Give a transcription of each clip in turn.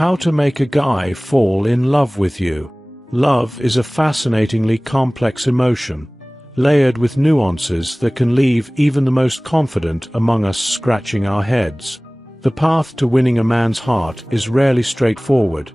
How to make a guy fall in love with you. Love is a fascinatingly complex emotion, layered with nuances that can leave even the most confident among us scratching our heads. The path to winning a man's heart is rarely straightforward,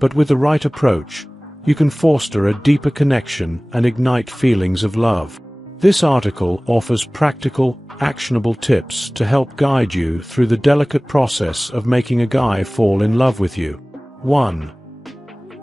but with the right approach, you can foster a deeper connection and ignite feelings of love. This article offers practical, actionable tips to help guide you through the delicate process of making a guy fall in love with you. 1.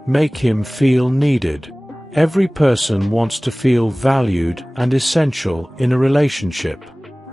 Make him feel needed. Every person wants to feel valued and essential in a relationship.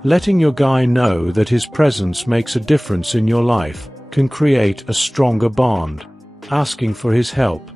Letting your guy know that his presence makes a difference in your life can create a stronger bond. Asking for his help,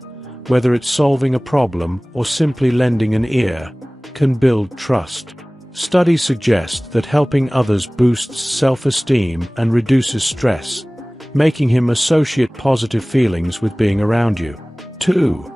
whether it's solving a problem or simply lending an ear, can build trust. Studies suggest that helping others boosts self-esteem and reduces stress, making him associate positive feelings with being around you. 2.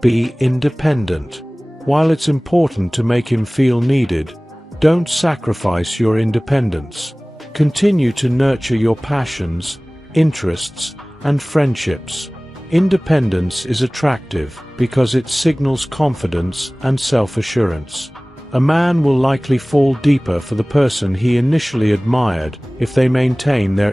Be independent. While it's important to make him feel needed, don't sacrifice your independence. Continue to nurture your passions, interests, and friendships. Independence is attractive because it signals confidence and self-assurance. A man will likely fall deeper for the person he initially admired if they maintain their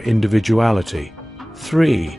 individuality. 3.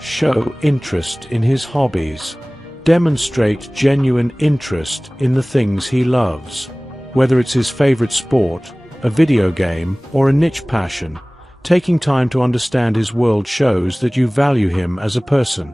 Show interest in his hobbies. Demonstrate genuine interest in the things he loves. Whether it's his favorite sport, a video game, or a niche passion, taking time to understand his world shows that you value him as a person.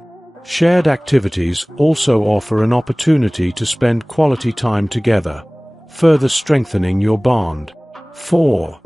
Shared activities also offer an opportunity to spend quality time together, further strengthening your bond. 4.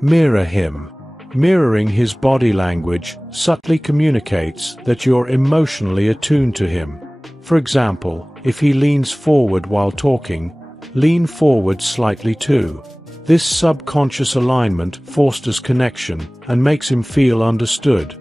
Mirror him. Mirroring his body language subtly communicates that you're emotionally attuned to him. For example, if he leans forward while talking, lean forward slightly too. This subconscious alignment fosters connection and makes him feel understood,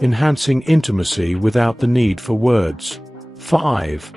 enhancing intimacy without the need for words. 5.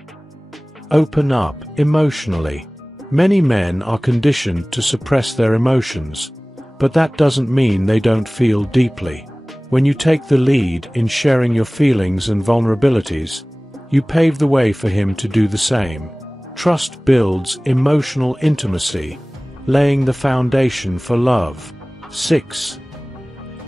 Open up emotionally. Many men are conditioned to suppress their emotions, but that doesn't mean they don't feel deeply. When you take the lead in sharing your feelings and vulnerabilities, you pave the way for him to do the same. Trust builds emotional intimacy, laying the foundation for love. 6.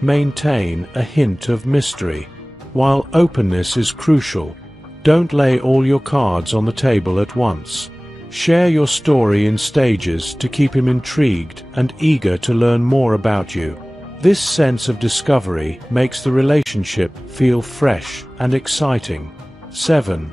Maintain a hint of mystery. While openness is crucial, don't lay all your cards on the table at once. Share your story in stages to keep him intrigued and eager to learn more about you. This sense of discovery makes the relationship feel fresh and exciting. 7.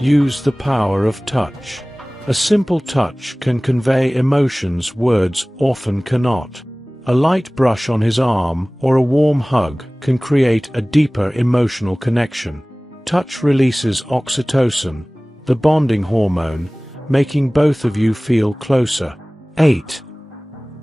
Use the power of touch. A simple touch can convey emotions words often cannot. A light brush on his arm or a warm hug can create a deeper emotional connection. Touch releases oxytocin, the bonding hormone, making both of you feel closer. 8.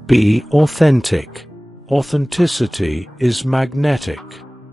Be authentic. Authenticity is magnetic.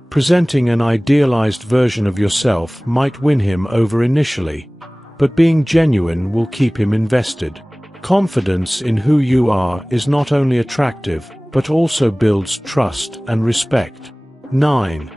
Presenting an idealized version of yourself might win him over initially, but being genuine will keep him invested. Confidence in who you are is not only attractive, but also builds trust and respect. 9.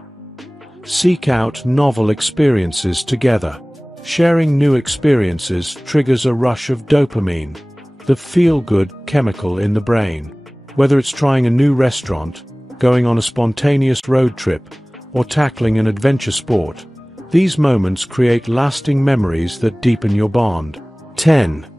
Seek out novel experiences together. Sharing new experiences triggers a rush of dopamine, the feel-good chemical in the brain. Whether it's trying a new restaurant, going on a spontaneous road trip, or tackling an adventure sport, these moments create lasting memories that deepen your bond. 10.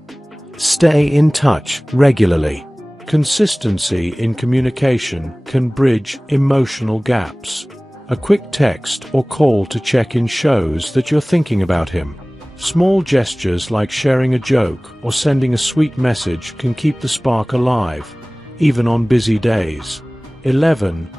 Stay in touch regularly. Consistency in communication can bridge emotional gaps. A quick text or call to check in shows that you're thinking about him. Small gestures like sharing a joke or sending a sweet message can keep the spark alive, even on busy days. 11.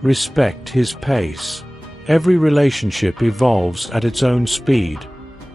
Respect his pace. Every relationship evolves at its own speed,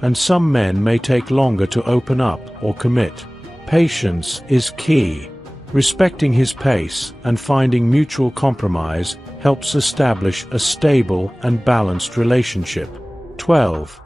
and some men may take longer to open up or commit. Patience is key. Respecting his pace and finding mutual compromise helps establish a stable and balanced relationship. 12.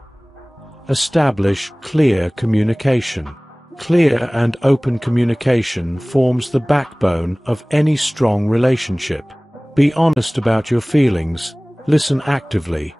Establish clear communication. Clear and open communication forms the backbone of any strong relationship. Be honest about your feelings, listen actively,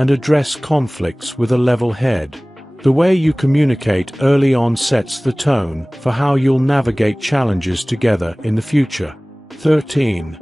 and address conflicts with a level head. The way you communicate early on sets the tone for how you'll navigate challenges together in the future. 13.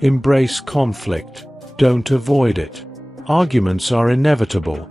Embrace conflict. Don't avoid it. Arguments are inevitable,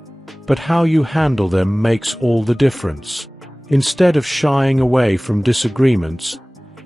but how you handle them makes all the difference. Instead of shying away from disagreements,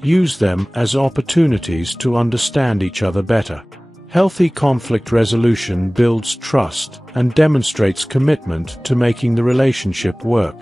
use them as opportunities to understand each other better. Healthy conflict resolution builds trust and demonstrates commitment to making the relationship work.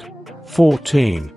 14.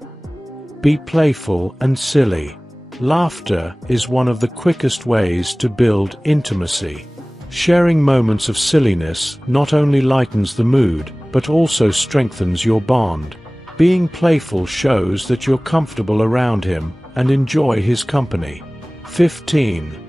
Be playful and silly. Laughter is one of the quickest ways to build intimacy. Sharing moments of silliness not only lightens the mood, but also strengthens your bond. Being playful shows that you're comfortable around him and enjoy his company. 15.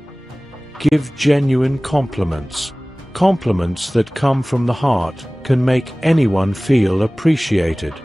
Give genuine compliments. Compliments that come from the heart can make anyone feel appreciated.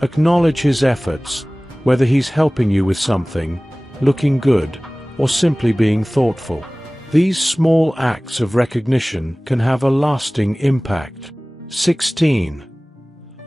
Acknowledge his efforts, whether he's helping you with something, looking good, or simply being thoughtful. These small acts of recognition can have a lasting impact. 16.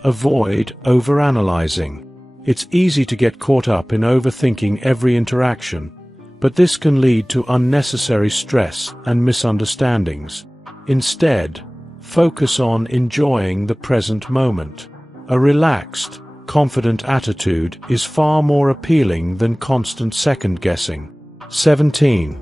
Avoid overanalyzing. It's easy to get caught up in overthinking every interaction, but this can lead to unnecessary stress and misunderstandings. Instead, focus on enjoying the present moment. A relaxed, confident attitude is far more appealing than constant second-guessing. 17.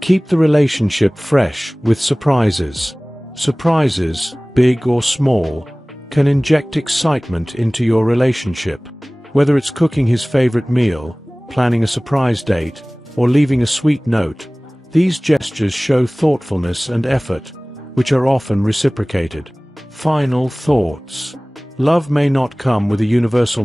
Keep the relationship fresh with surprises. Surprises, big or small, can inject excitement into your relationship. Whether it's cooking his favorite meal, planning a surprise date, or leaving a sweet note, these gestures show thoughtfulness and effort, which are often reciprocated. Final thoughts. Love may not come with a universal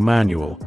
manual,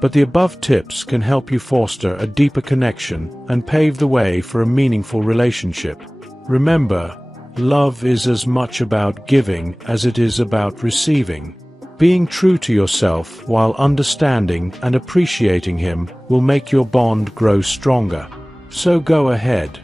but the above tips can help you foster a deeper connection and pave the way for a meaningful relationship. Remember, love is as much about giving as it is about receiving. Being true to yourself while understanding and appreciating him will make your bond grow stronger. So go ahead.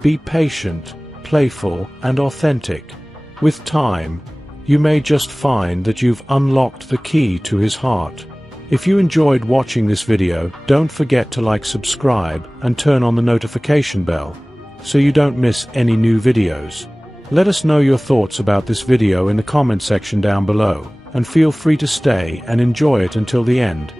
Be patient, playful, and authentic. With time, you may just find that you've unlocked the key to his heart. If you enjoyed watching this video, don't forget to like subscribe and turn on the notification bell so you don't miss any new videos. Let us know your thoughts about this video in the comment section down below and feel free to stay and enjoy it until the end.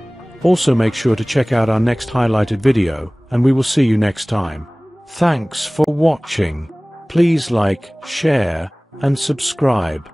Also make sure to check out our next highlighted video, and we will see you next time. Thanks for watching. Please like, share, and subscribe.